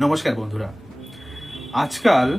নমস্কার বন্ধুরা। আজকাল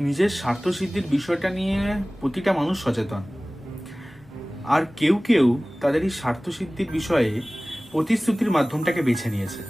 নিজের স্বার্থসিদ্ধির বিষয়টা নিয়ে প্রতিটা মানুষ সচেতন। আর কেউ কেউ তাদের এই স্বার্থসিদ্ধির বিষয়ে প্রতিশ্রুতির মাধ্যমটাকে বেছে নিয়েছে।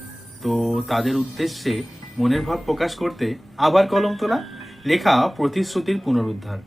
তো তাদের উদ্দেশ্যে মনের ভাব প্রকাশ করতে আবার কলম তোলা, লেখা প্রতিশ্রুতির পুনরুদ্ধার।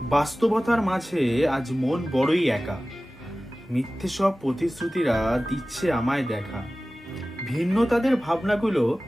বাস্তবতার মাঝে আজ মন বড়ই একা। মিথ্যে সব প্রতিশ্রুতিরা দিচ্ছে আমায় দেখা। ভিন্ন তাদের ভাবনাগুলো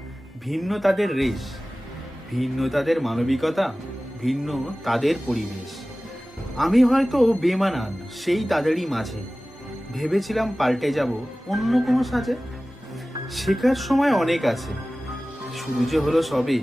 ভিন্ন তাদের রেশ, ভিন্ন তাদের মানবিকতা, ভিন্ন তাদের পরিবেশ। আমি হয়তো বেমানান সেই তাদেরই মাঝে। ভেবেছিলাম পাল্টে যাব অন্য কোনো সাজে। শেখার সময় অনেক আছে। শুরু যে হলো সবে।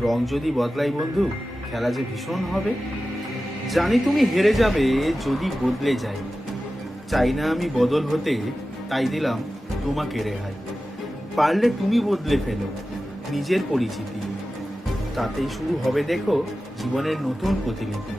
রং যদি বদলাই বন্ধু, খেলা যে ভীষণ হবে। জানি তুমি হেরে যাবে যদি বদলে যাই। চাই না আমি বদল হতে, তাই দিলাম তোমাকে রেহাই। পারলে তুমি বদলে ফেলো নিজের পরিচিতি। তাতেই শুরু হবে দেখো জীবনের নতুন প্রতিলিপি।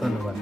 ধন্যবাদ।